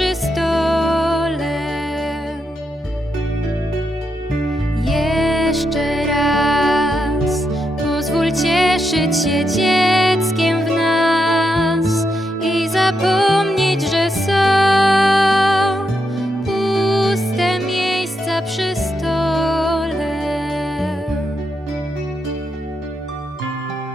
przy stole. Jeszcze raz pozwól cieszyć się dzieckiem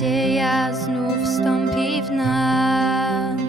nadzieja znów wstąpi w nas.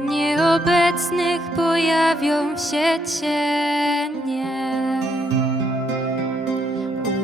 Nieobecnych pojawią się cienie.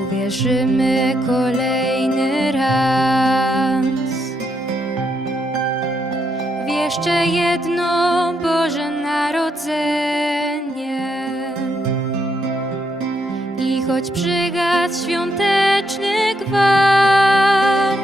Uwierzymy kolejny raz w jeszcze jedno Boże Narodzenie. I choć przygasł świąteczny gwar,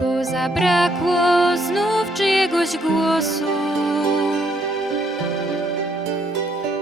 bo zabrakło znów czyjegoś głosu.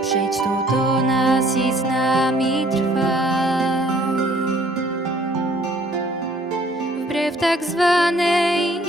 Przyjdź tu do nas i z nami trwaj. Wbrew tak zwanej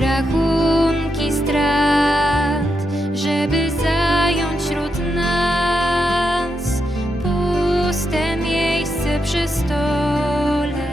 rachunki strat, żeby zająć wśród nas puste miejsce przy stole.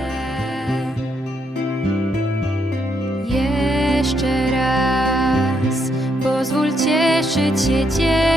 Jeszcze raz pozwól cieszyć się dzieckiem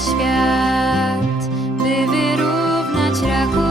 świat, by wyrównać rachunki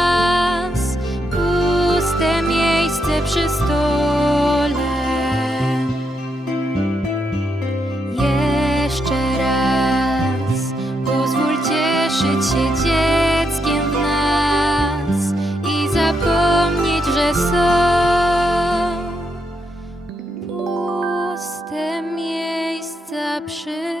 te miejsca przy.